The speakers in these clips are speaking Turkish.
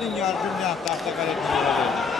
Bütün yardım ne tahta karakterleri.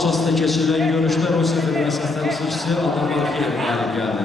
A xalçasında keçirilən görüşdə Rusiya Federasiyası təmsilçisi Adam Markiyev qalib gəldi.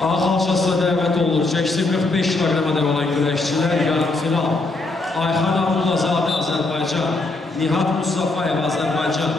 A xalçasına dəvət olunur. Çəkisi 45 kiloqrama olan güləşçilər yarım final. Ayxan Abdullazadə Azərbaycan, Nihat Mustafayev Azərbaycan.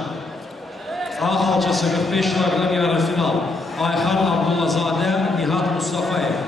A xalçası 45 kiloqram yarım final. Ayxan Abdullazadə, Nihat Mustafayev.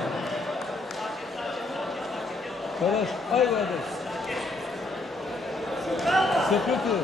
Kardeş, ay kardeş. Sepeti.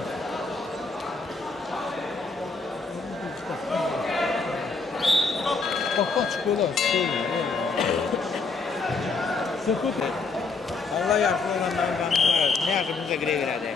Bak bak çıkıyorlar. Sepeti. Allah yaxşı olanların qanunları. Ne yaxşımıza qire verədi.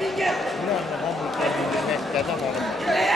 Bir anda hamur kendinde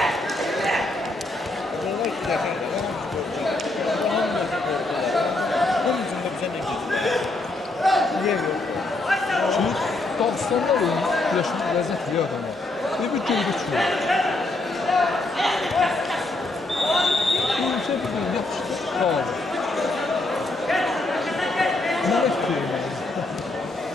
Dağıstan'da oyun, yaşın lezzet biliyor adamlar. Bir bir gölge çıkıyor.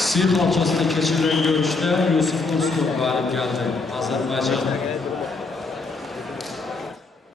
Sir halçasında keçirilən görüşdə Yusuf Dostov qalib gəldi. Azərbaycan